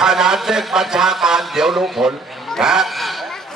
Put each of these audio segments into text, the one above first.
ขนาดเส้นบัญชาการเดี๋ยวรู้ผลนะ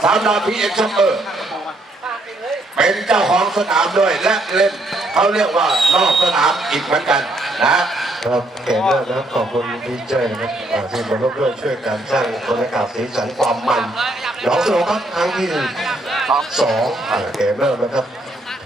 สำหรับพีเอ็กซ์ช็อปเปอร์เป็นเจ้าของสนามด้วยและเล่นเขาเรียกว่านอกสนามอีกเหมือนกันนะครับเก่งมากนะขอบคุณพี่เจ้ยนะครับที่มาร่วมด้วยช่วยการสร้างบรรยากาศสีสันความมันหยองสโลครับครั้งที่สองอ่าเกมเริ่มนะครับ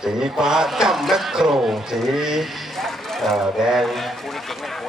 สีฟ้าจำแมคโครสี แดง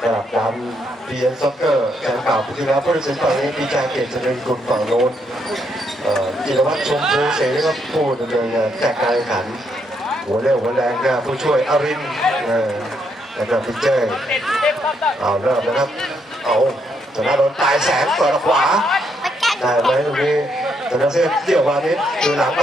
กระดับดำพีเอ็นซ็อกเกอร์แข่งเก่าปีที่แล้วผู้ตัดสินฝั่งนี้ปีชาเกตเจริญกุลฝั่งโน้นเอ่อจิรวัตรชมพูเสรีครับผู้ดำเนินงานแจกการแข่งขัน หัวเร็วหัวแรงก็ผู้ช่วยอรินทร์เออแล้วก็พี่เจ้ยเอาเริ่มนะครับ เอาชนะโดนตายแสงเปิดขวาได้ไหมตรงนี้ชนะเส้นเดี่ยววานิดดูหลังไป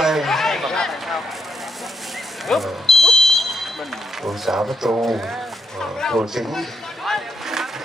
เออผู้สาวประตู เอ่อผู้สิงห์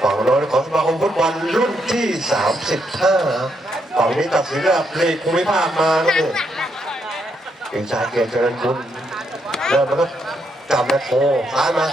ฝั่งโน้นของสมาคมฟุตบอลรุ่นที่ 35ฝั่งนี้ตัดสินระดับลีกภูมิภาคมาครับนี่ปีชาเกียรติเจริญคุณเริ่มแล้วก็จับแมคโครซ้ายมา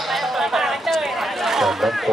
จับแมคโคร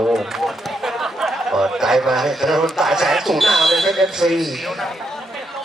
เปิดใจมาให้ธนาคารตายแสงสูงหน้าเลยเป็นเอฟซี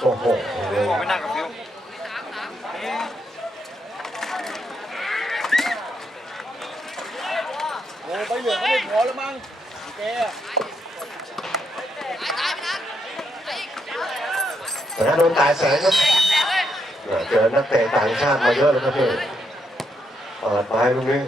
โอ้โห ไม่นั่งกับฟิว โอ้ไปเหลืองก็ไม่พอ แล้วมั้งแกอะธนาคารตายแสงครับเจอนักเตะต่างชาติมาเยอะเลยครับพี่เปิดไปตรงนี้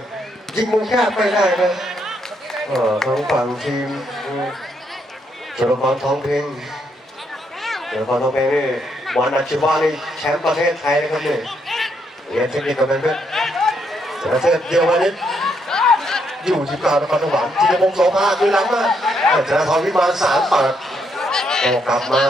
ยิงมุมแคบไม่ได้นะเออทางฝั่งทีมจุลพรทองเพ็งจุลพรทองเพ็งนี่วันอาชีวะนี่แชมป์ประเทศไทยนะครับนี่เรียนเทคนิคกับเป็นเพื่อนชนะเทศเดียววันนี้ อยู่ที่กลางนครสวรรค์ที่พงศ์โสภาคือหลังมาธนาธรวิมานสารปิดโอ้กลับมา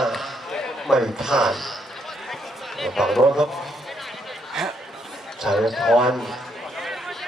ไม่ผ่านฝั่งโน้นครับชัยพร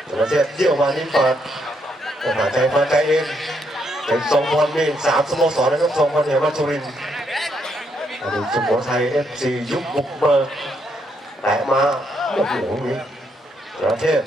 ธนาเทศเดี่ยวมานี่เปิดหาใจมาใจเองเป็นทรงพลนี่สามสโมสรนะครับทรงพลเหมมาทุรินอันนี้สุโขทัยเอฟซียุคบุกเบิกแตะมาโอ้โหนี่ธนาเทศ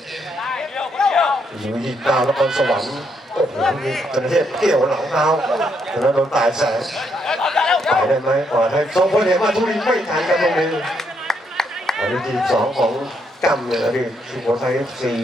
อยู่ที่ดาวนครสวรรค์โอ้โหมีประเทศเกี่ยวหลังเท้าแต่แล้วโดนตายแสงตายได้ไหมก่อนให้ทรงพลเห็นว่าทุรินทร์ไม่ทันกันตรงนี้อันนี้ทีมสองของกัมเนี่ยอันนี้สุโขทัยเอฟซี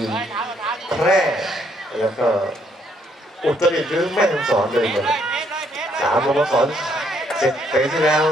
แพร่แล้วก็อุตรดิตถ์หรือแม่ฮ่องสอนเลยมันสามสโมสรเสร็จไปที่แล้ว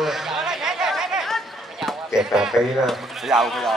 เจ็ดแปดปีแล้วพยาวพยาว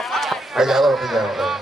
พยายามเราพยายามเออ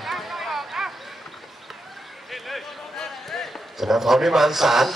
ชนะทรวิมานสาร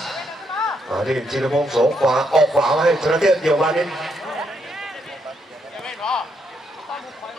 มาที่จิรพงศ์โสขวาออกขวาให้ชนะเทพเดียววานิช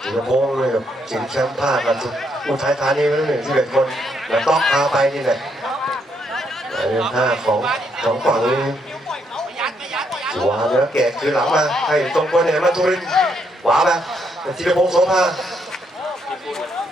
จิรพงศ์เลยกับจิงแชมป์ภาคกับสุดอุทัยธานีเป็นหนึ่งที่เป็นคนแล้วต้องพาไปนี่แหละอันนี้ท่าของของฝั่งนี้จิวาเนื้อแกะคือหลังมาให้ตรงบนเนี่ยมาทุรินขวาไปจิรพงศ์โสภา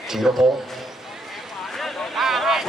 จีรพงศ์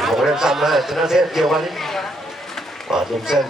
ผมเล่นซ้ำนะชนะเทพเดียววันนี้ป่าดเส้น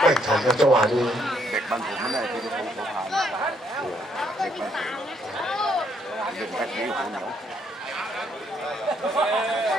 ไม่ทันกับจังหวะนี้เด็กบ้านผมไม่ได้ที่ผมเขาผ่านเด็กบ้านผมเด็กแพ็คนี้ผมเหนียว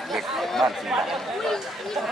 เด็กบ้านสีด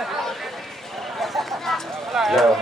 เริ่ม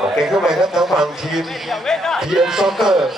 โอเคขึ้นไปครับทางฝั่งทีมพีเอ็นซ็อกเกอร์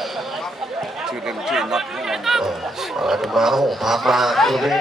ำชื่อเล่นชื่อน็อตนี่ไงเออเอาจะมาโอ้โหพามาตัวนี้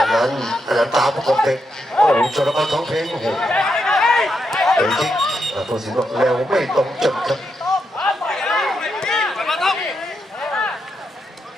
อันนั้นอันนั้นตาประกบเด็กโอ้โหชนกรท้องเพลงโอ้โหเฮ้ยที่อ่าตัวสินบอกเร็วไม่ตรงจุดครับ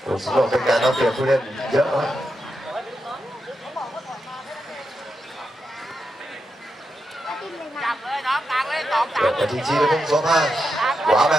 ตัวสินบอกเป็นการเอาเปรียบผู้เล่นเยอะนะจับเลยน้องกลางเลยสองสามเปิดไปทีจีแล้วพงโสภาขวาไป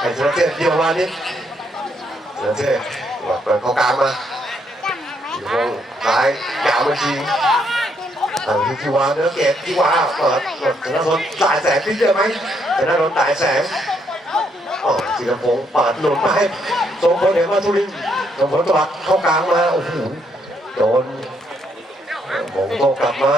ไอ้เสือเทพเดียวมานิดเสือเทพเปิดเข้ากลางมาอยู่ตรง ซ้ายยาวไปทีทางที่ที่วาเนื้อเกตที่วาเปิดเปิดธนทนตายแสงพี่เจอไหมธนทนตายแสงอ๋อจีรพงศ์เปิดหนุนมาให้ทรงพลเห็นว่าทุรินทร์ทรงพลตวัดเข้ากลางมาโอ้โหโดนมงโตกลับมา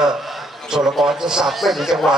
ชลกรจะสับไม่ถึงจังหวะ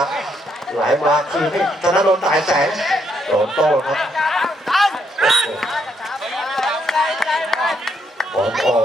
ไหลมาคืนให้ธนาโดนตายแสงโดนโต้ครับโอ้โหบอลออก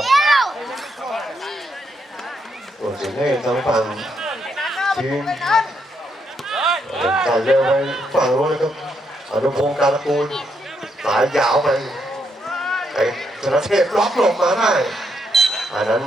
ให้ทางฝั่งทีมเดินใจต่อยเร็วไปฝั่งโน้นนะครับอนุพงศ์การกูลสายยาวไปไอ้ธนเทพล็อกหลบมาได้อันนั้น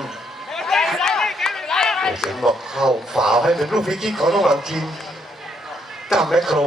ไอ้สิงบอกเข้าฝาวให้เป็นลูกพิกิกของระหว่างทีมจำแมคโคร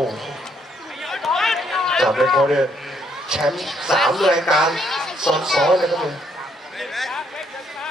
จำแมคโครเนี่ยแชมป์สามรายการซ้อนๆเลยครับเนี่ย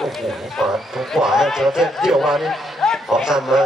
โอ้โหปาทางขวาให้ธนเทพเดี่ยวมานี่ขอสั้นมา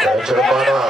เดี๋ยวเชิญมาว่า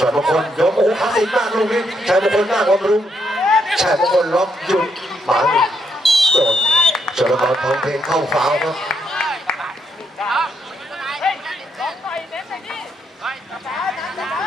ชายมงคลยกโอ้โหคลาสสิกมากลูกนี้ชายมงคลหน้าความรุงชายมงคลล็อกหยุดบังโดนเชิญมาทองเพลงเข้าฟ้าวครับ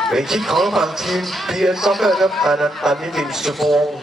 เป็นคิดของฝั่งทีมเพียร์ซ็อกเกอร์ครับอานันต์ปานิติสุพงศ์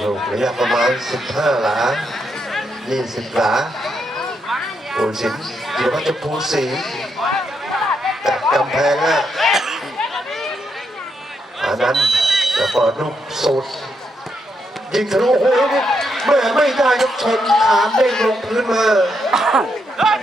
ลูกระยะประมาณ 15 หลา 20 หลาปูสินเดี๋ยวมันจะภูสีจากกำแพงอะอันนั้นจะเปิดลูกสูตรยิงทะลุโอ้โหแม่ไม่ได้ครับชนขามได้ลงพื้นมา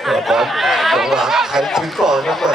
เดี๋ยวบอลตรงหลังใครถึงก่อนครับแม่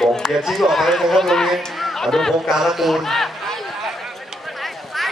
บงเกียร์ทิ้งออกไปนะครับตรงนี้อนุพงศ์การละกูล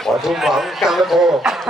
บอลทุ่มหวังกลางไม่โพ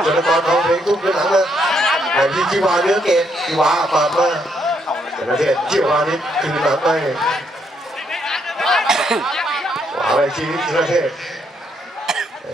จนกรทองเพลงทุ่มขึ้นหลังมาแต่ที่จีวาเนื้อเกตจีวาปาดมาแต่ประเทศจีวานิดคืนหลังไปขวาไปทีทีประเทศ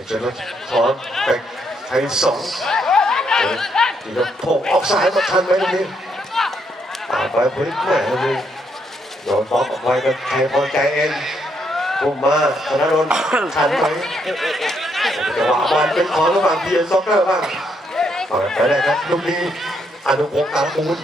จนถอนไปไทยสองทีก็โผล่ออกซ้ายมาทันไหมตรงนี้ปาดไปพื้นแม่ตรงนี้โดนบล็อกออกไปก็เทพอใจเองพุ่มมาธนรนทันไหม จังหวะบอลเป็นของระหว่างพีเอ็นซ็อกเกอร์บ้างปล่อยไปได้ครับลูกนี้อนุพงศ์การปูน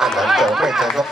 อันนั้นเจอไม่ทันครับ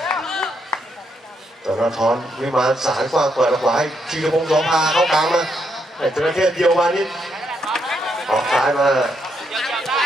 จราธรวิมานสารกว้างเปิดออกมาให้ชีรพงศ์โสภาเข้ากลางมาไอ้จระเข้เดียวมานิดออกซ้ายมา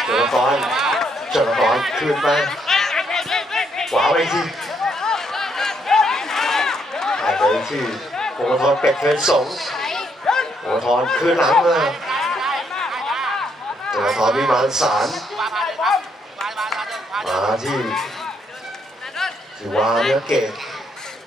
จราธรจราธรคืนไปขวาไปทีไอ้ไปที่จราธรเป็ดเป็นสง จราธรคืนหลังมาจราธรวิมานสารมาที่จิวาเนื้อเกต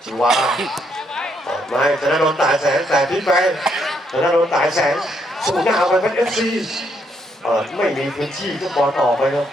จิวาออกมาธนาโดนตายแสงแต่พี่ไปธนาโดนตายแสงสูงหน้าไปเป็นเอฟซีเออไม่มีพื้นที่ที่บอลออกไปครับ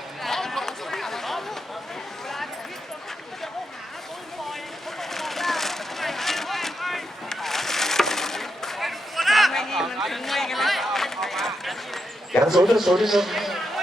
อย่างสูงที่สุดที่สุด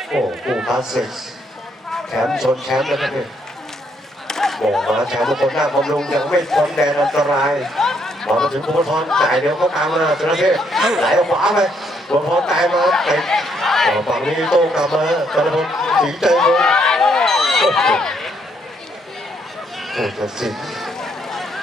โอ้กูคลาสสิกแชมชนแชมป์นะครับเนี่ยโบ่งมาแชมป์คนหน้าความลงยังไม่พ้นแดนอันตรายบอมาถึงภูมิพรจ่ายเดียวเขาตามมาธนาเทพไหลขวาไปภูมิพรตายมาเตะฝั่งนี้โต้กลับมาธนพลสีใจเลยโอ้โหจสิง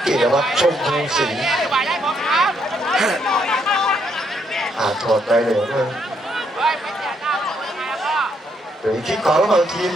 เกียรติวัฒน์ชมพูสิง อาจถอดไปเหลวนะหรือคิดของระหว่างทีม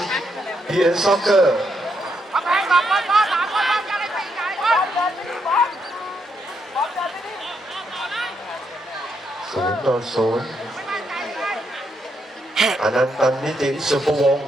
PN Soccer ศูนย์ต่อศูนย์อนันตันนิติสุภวงศ์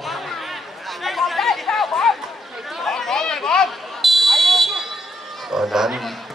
ตอนนั้น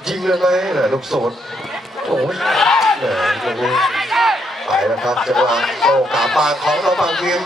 ยิงเลยไหมน่ะลูกโสดโอ้ยแหมลูกนี้ ไปแล้วครับจังหวะโอ้กาบางของเราบางทีม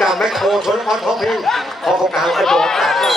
การแมคโครชนพันท้องพิงพอเขากลางกระโดดตัดได้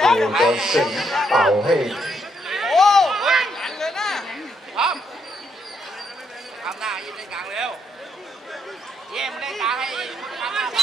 เดียวก็สิงเป่าให้ทำหน้ายิงในกลางเร็วเยี่ยมเล่นกลางให้ทำหน้าไป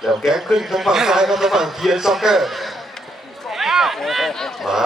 เดี๋ยวแกขึ้นทางฝั่งซ้ายครับทางฝั่งเทียนซ็อกเกอร์มา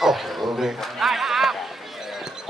โอ้โหนี่ได้แล้วโ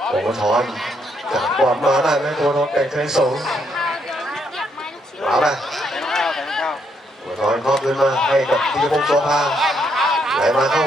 อ้โหมาถอนจากบอลมาได้ไหมตัวทองแต่งไทยสงมาไปหัวถอนครอบขึ้นมาให้กับธีรพงศ์โสภาไหลมาเข้า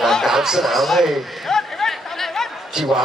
ด้านกลางสนามให้ชีวา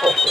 โอ้โห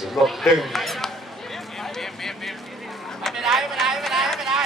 สิงห์ลบดึง ไม่เป็นไรไม่เป็นไรไม่เป็นไรไม่เป็นไร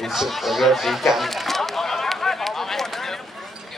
ที่สุดของเรือสีจัน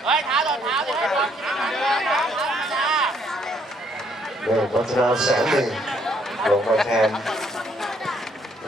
เฮ้ยเท้าต่อเท้าดิเท้าเท้าเท้าธรรมดานี่วัฒนาแสนหนึ่งลงมาแทน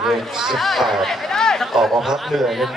เลขสิบแปดออกมาพักเหนื่อยครับ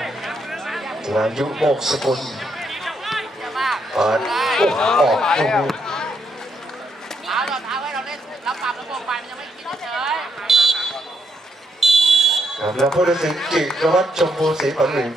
นายุโมกสกุลจะมากเปิดโอ้ออกตรงนี้ เท้าเราเท้าให้เราเล่นเราปรับระบบไปมันยังไม่คิดเฉย ครับแล้วผู้ตัดสินจิรวัตรชมพูศรีปันหนึ่ง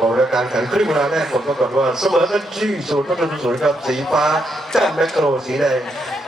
บอกราการแข่งครึ่งเวลาแรกผลปรากฏว่าเสมอกันที่ศูนย์ประตูศูนย์ครับสีฟ้าแจ้งแมกโกรสีแดง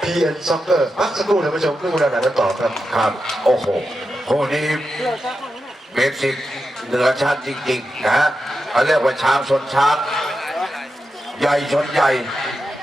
PN Soccer พักสักครู่ท่านผู้ชมครึ่งเวลาหนังกันต่อครับครับ โอ้โหคู่นี้เบสิกเหนือชั้นจริงๆนะฮะเขาเรียกว่าช้างชนช้างใหญ่ชนใหญ่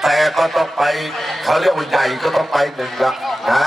แต่ก็ต้องไปเขาเรียกว่าใหญ่ก็ต้องไปหนึ่งละนะ